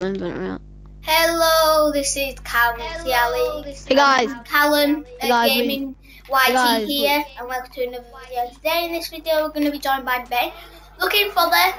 Invent Hello, this is Callum Hello, Tiali. Hey guys, Callum, Hey uh, guys, we- Gaming Hey YT guys, we- here, and welcome to another video. Today in this video, we're going to be joined by Ben, looking for the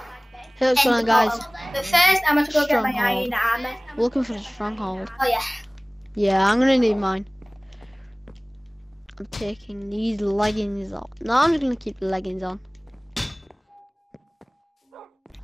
hey, what's going on, end guys? But first, I'm going to go get my Stronghold. iron armor. Looking for the stronghold. Oh yeah, Yeah, I'm gonna need mine. I'm taking these leggings off. No, I'm just gonna keep the leggings on.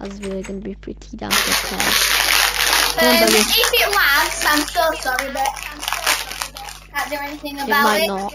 As we're gonna be pretty damn good. Um, if it lags, I'm so sorry, but can't do anything about It might it. not.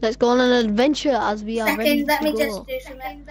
Let's go on an adventure as we are ready Second, let to me go. just do something.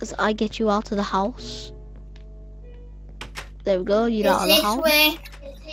As I get you out of the house. There we go. You're out of the house. way?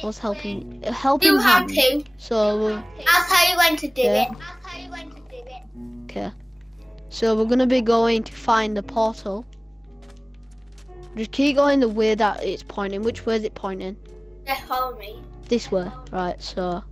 I was helping, helping Do how hand. to. So I'll tell you when to do Yeah. it. Okay. So we're gonna be going to find the portal. Just keep going the way that it's pointing. Which way is it pointing? Just follow me. This way. Right, so.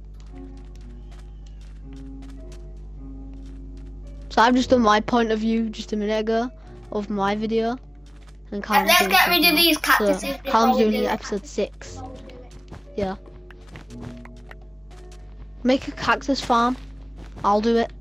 So I've just done my point of view just a minute ago of my video. And Callum's Let's get rid of these cactuses So, before doing do episode 6. Yeah. Make a cactus farm. I'll do it.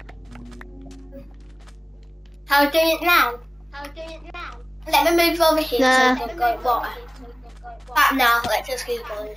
How do it now? How do it now? Let me move over here Nah. so I can go water. Ah, no, let's just keep going.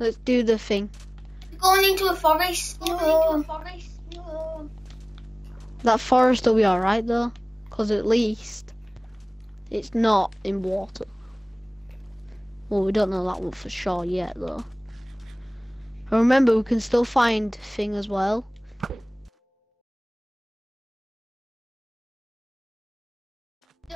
Let's do the thing. Going into a forest. No. That forest will be alright though, because at least it's not in water. Well, we don't know that one for sure yet though. And remember, we can still find thing as well.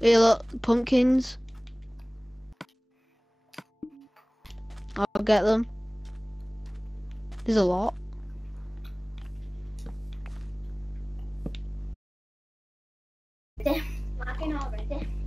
Here, look, pumpkins. I'll get them. There's a lot.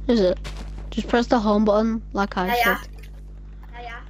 Is it? Just press the home button, like I Yeah, said. yeah.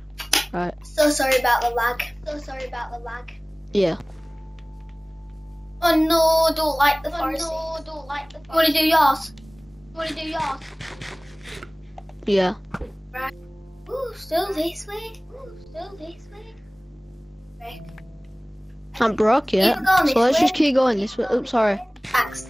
Right. So sorry about the lag. So sorry about the lag. Yeah. Oh no, don't like the Oh forest. no, don't like the You want to do yours? Want to do yours? Yeah. Ooh, still this way. Ooh, still this way. Right. Not broke yet. Keep going So let's way. just keep going this way. Oops, sorry. Thanks.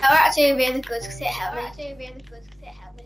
That were actually really good because it helped me. Actually, really good because it helped me.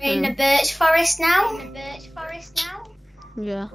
We're in Mm. the birch forest now. In the birch forest now. Yeah.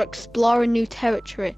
We're exploring new territory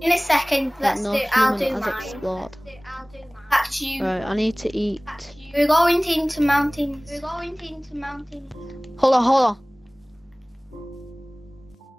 In a second, let's do. I'll do mine. explored. I'll do mine. Back to you. Right, I need to eat. Back to you. We're going into mountains. We're going into mountains. Hold on, hold on.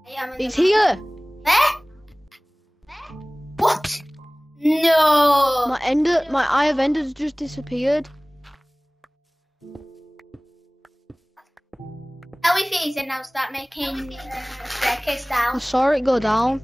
I am in the It's here. What? No. My ender, my eye of enders just disappeared. Fees and now start making uh, staircase I down. saw it go down.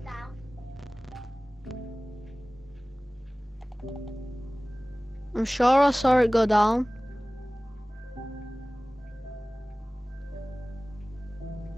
I'm sure I saw it go down.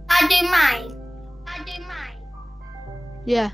I do mine. I do mine. Yeah.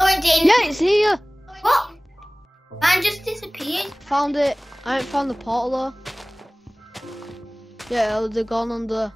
Oh, it didn't. Yeah, it's here. What? Mine just disappeared. Found it. I haven't found the portal though. Yeah, they're gone under.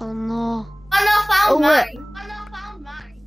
Oh no. Oh no, I found Oh, wait. mine. Oh no, found mine.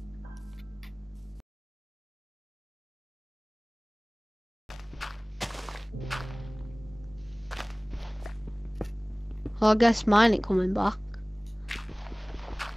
Well, I guess mine ain't coming back.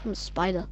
I'm a spider.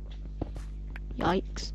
Yikes.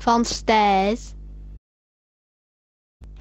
Found stairs.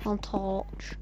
Found torch.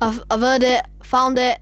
I've, I've heard it. Found it.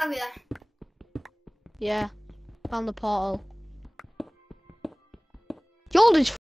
Oh yeah. Yeah. Found the portal. Yo, there's...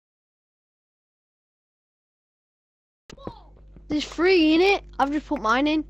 There's three in it. I've just put mine in.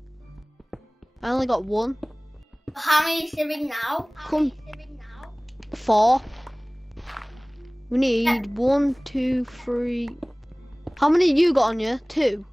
I only got one. How many is there in now? How Come. in now? Four. We need one, two, three. How many you got on you? Two.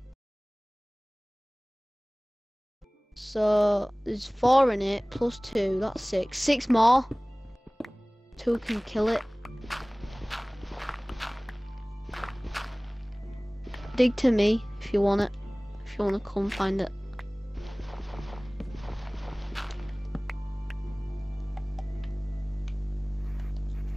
So there's four in it plus two. That's six. Six more. Two can kill it. Dig to me if you want it. If you want to come find it.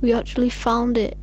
We actually found it.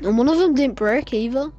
And one of them didn't break either.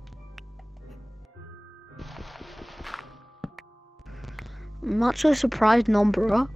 I'm actually surprised none broke.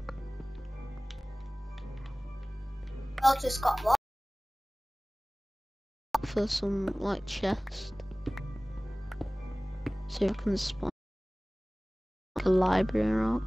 I just got what? For some, like, chest. See if I can spawn like, a library out.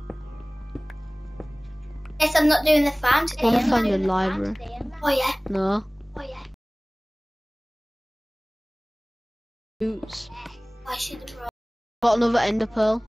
Yes, I'm not doing the farm today. Wanna am I? find a library? Oh yeah. No. Oh yeah. Boots. I should have brought. Got another ender pearl.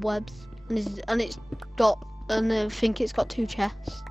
Webs and it's, and it's got and I think it's got two chests.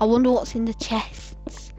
I wonder what's in the chests.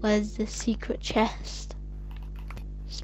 Where's the secret chest?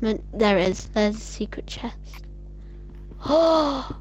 Meant, there it is. There's the secret chest. Oh,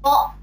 What?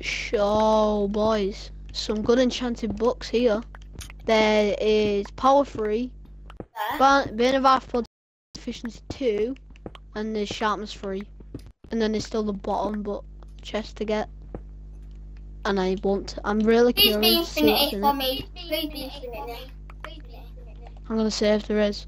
show boys. Some good enchanted books here. There is Power 3, There. Ban- Bane of Arthropods Efficiency 2, and there's Sharpness 3. And then there's still the bottom but chest to get. And I want I'm really Please be curious to see what's in for me. Please be. I'm gonna say if there is.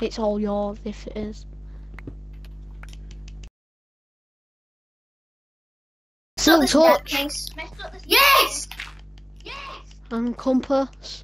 It's all yours if it is. Silk the touch staircase. Messed up the Yes! Yes! and compass.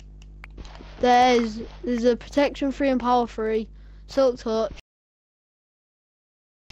There's there's a protection free and power free, silk touch,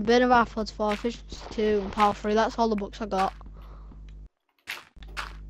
bit of arthropods for efficiency two and power 3. That's all the books I got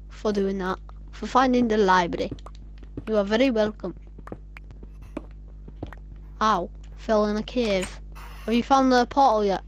for doing that. For finding the library. You are very welcome. Ow, fell in a cave. Have you found the portal yet?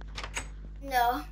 No.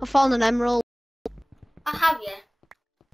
I found an emerald. I have you.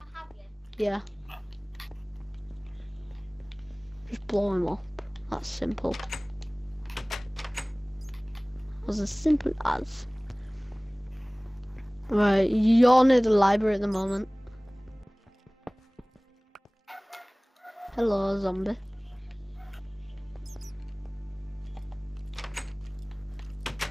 I have you. Yeah. Just blow him up. That's simple. As as simple as. Right, you're near the library at the moment. Hello, zombie.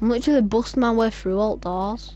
I'm literally busting my way through all doors.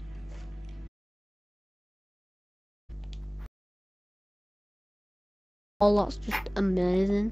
Oh, that's just amazing.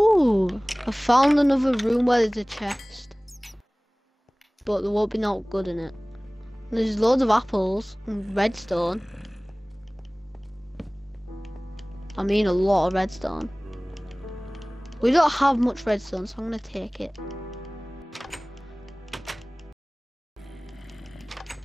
Ooh, I found another room where there's a chest. But there won't be no good in it. There's loads of apples and redstone. I mean a lot of redstone. We don't have much redstone, so I'm gonna take it.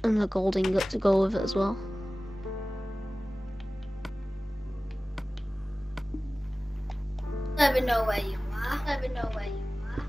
And the gold ingot to go with it as well. Never know where you are. Never know where you are.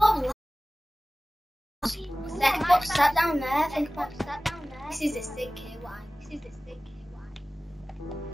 Oh, Second box sat down there. Think about that down there? this is a here. Why? This is the stick. Why?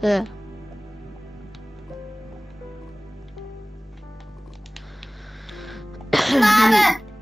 Yeah.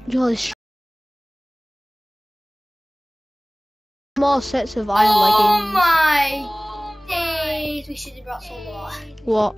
Jolly sh- More sets of iron Oh leggings. my days! We should have brought some more. What?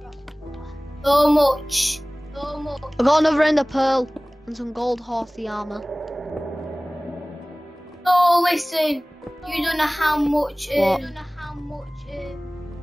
So much. So much. I got another ender pearl and some gold horsey armor. Oh, listen. You don't know how much What? I um, don't know how much um,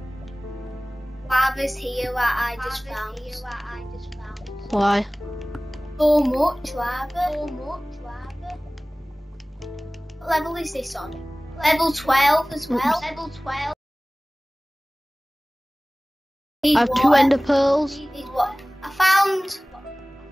lava's here that I just found. here that I just found. Why? So much lava. So much lava. What level is this on? Level 12 as well. Level 12. Need I have two ender pearls. Need what? I found.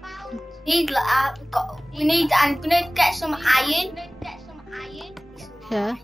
Found. Need. li- Uh, got. We need. I'm gonna get some iron. get some iron. Yeah.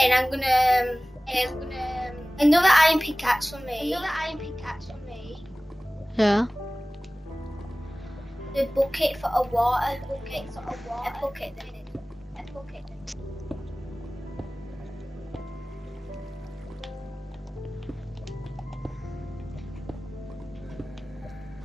And I'm gonna. Um, And I'm gonna um, another iron pickaxe for me. another iron pickaxe for me. Yeah. the bucket for a water. Bucket for a water. A bucket. Then it. A bucket.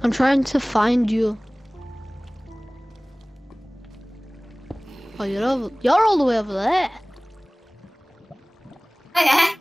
I'm trying to find you. Oh, you're over. You're all the way over there. Oh yeah.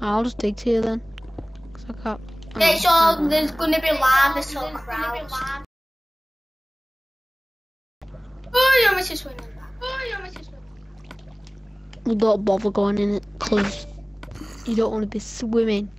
Um, I'll just dig to you then. 'Cause I can't. I There's don't- all, there's gonna be lava so crowds. Oh, you're almost just went in that. Oh, you almost just went Well, don't bother going in it because you don't want to be swimming.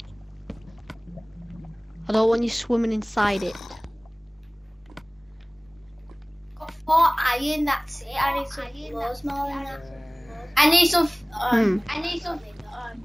I don't want you swimming inside it. Got four iron, that's it. I need some floors more than that. I need some. Um, I need some. Um,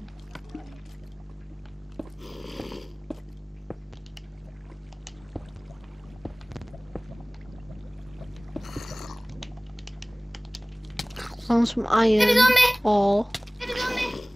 Found some iron it on me! or Get on me!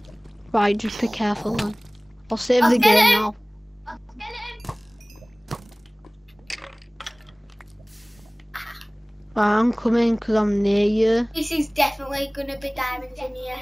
right. Just be careful then. I'll save I'll the get game it. now. I'll get it. Right, I'm coming because I'm near you. This is definitely gonna be diamonds in here.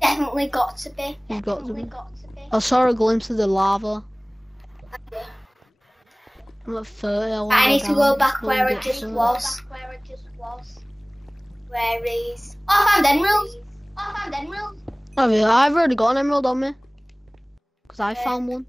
Definitely got to be. You've got to be. got to be. I saw a glimpse of the lava. I'm at 30. I, I need to go back where and it get just some. was. Where it just was. Where is? Oh, I found emeralds. Oh, I found emeralds. I've already got an emerald on me. Because I found one.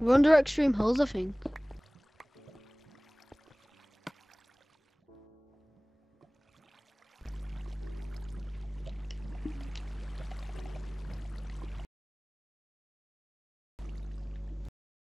We're under extreme hills, I think.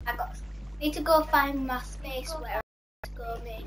I got. Need to go find my space where I go, mate.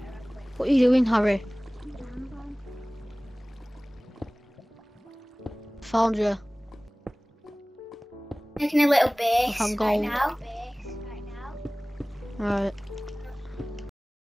What are you doing, Harry? Found you. Making a little base found right gold. now. Base right now. Right.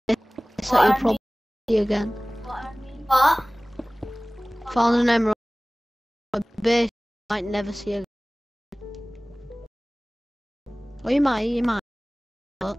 It's What like I you're probably again. What I mean. What? Found an emerald. A base you might never see again. Oh, you might, you might. But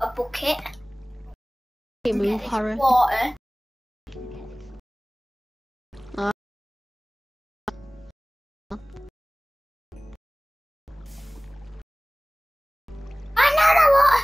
A bucket. you move, Get Harry. Water.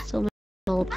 So many emerald.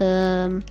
Um.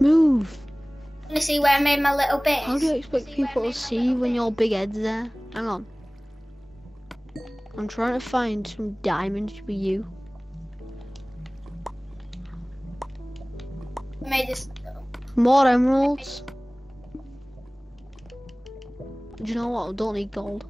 Move. Wanna see where I made my little bit? How do you expect people to see when your big head's there? Hang on. I'm trying to find some diamonds for you. I made this. More emeralds. Do you know what? I don't need gold.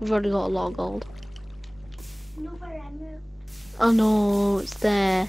We've already got a lot of gold. Another emerald. I oh, know, it's there.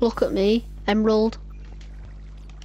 Look at me, emerald.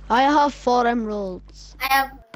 I have four emeralds. I have.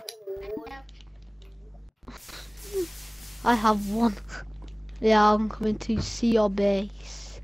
I have one. yeah, I'm coming to see your base.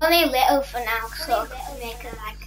Only little for now, so I can make it like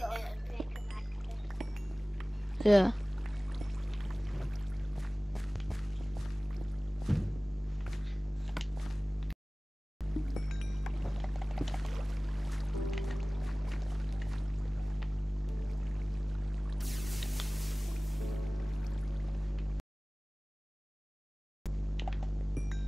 a. Yeah.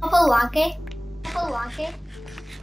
Couple lucky.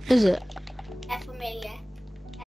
Is it? Me, yeah.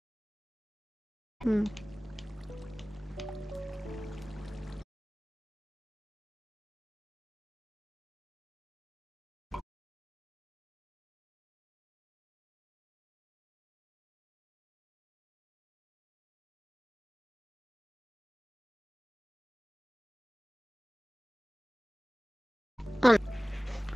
Hmm.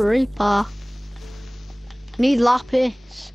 Creeper. Need lapis.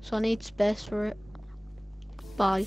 So I need space for it. Bye.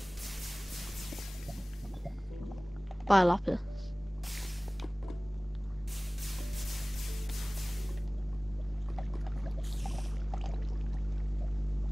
Bye lapis.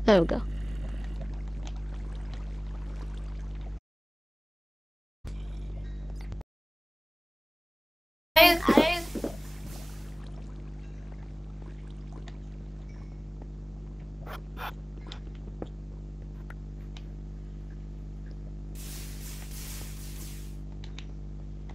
There we go.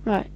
Right.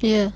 Yeah.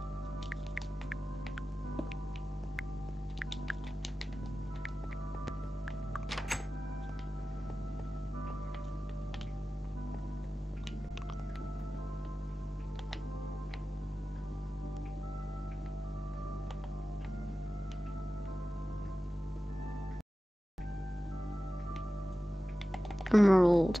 Emerald.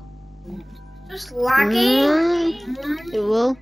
just lagging. Mm, it will.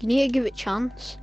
You need to give it chance.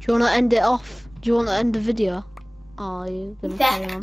Do you want to end it off? Do you want to end the video? Oh, you're gonna Yeah. carry on.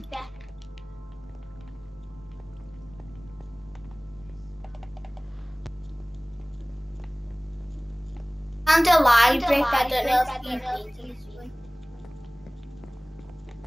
And a library, but I don't know if you can this.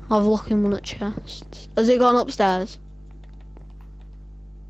I've looked in one at chests. Has it gone upstairs?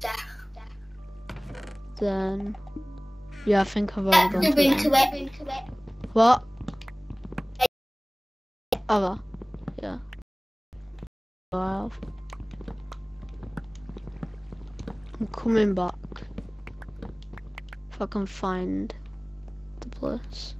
Yeah. Then, yeah, I think I've Let's already gone move to into it. it. What? Other? Yeah. I have. I'm coming back. If I can find the place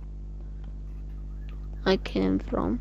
I came from.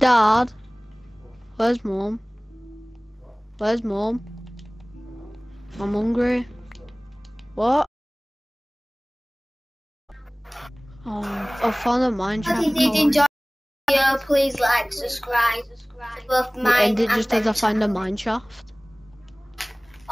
Dad, where's mom? Where's mom? I'm hungry. What? Oh, I found a mine If shaft. you did enjoy the video, please like, subscribe to both mine ended and just as I find a mine shaft.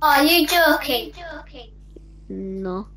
Oh, are you joking? No.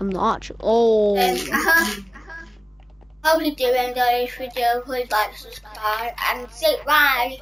I'm not actually. Oh. Um, uh-huh. Hope you do enjoy this video. Please like, subscribe, and say bye.